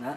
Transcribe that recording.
啊